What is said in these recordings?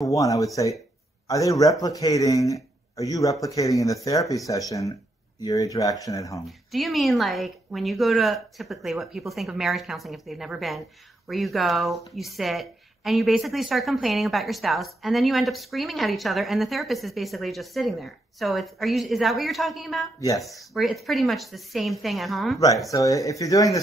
For one, I would say, are they replicating, are you replicating in the therapy session your interaction at home? Do you mean like when you go to typically what people think of marriage counseling if they've never been, where you go, you sit, and you basically start complaining about your spouse, and then you end up screaming at each other, and the therapist is basically just sitting there. So it's are you is that what you're talking about? Yes. Where it's pretty much the same thing at home. Right. So if you're doing the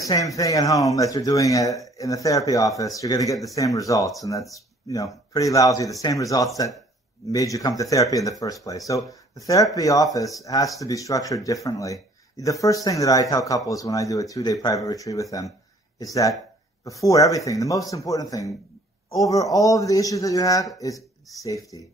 same thing at home that you're doing at, in the therapy office, you're going to get the same results, and that's you know pretty lousy. The same results that made you come to therapy in the first place. So the therapy office has to be structured differently. The first thing that I tell couples when I do a two-day private retreat with them is that before everything, the most important thing over all of the issues that you have is safety.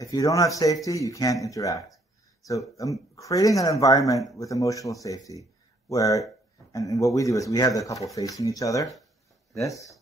If you don't have safety, you can't interact. So um, creating an environment with emotional safety where, and, and what we do is we have the couple facing each other. This,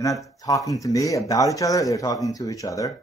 they're not talking to me about each other, they're talking to each other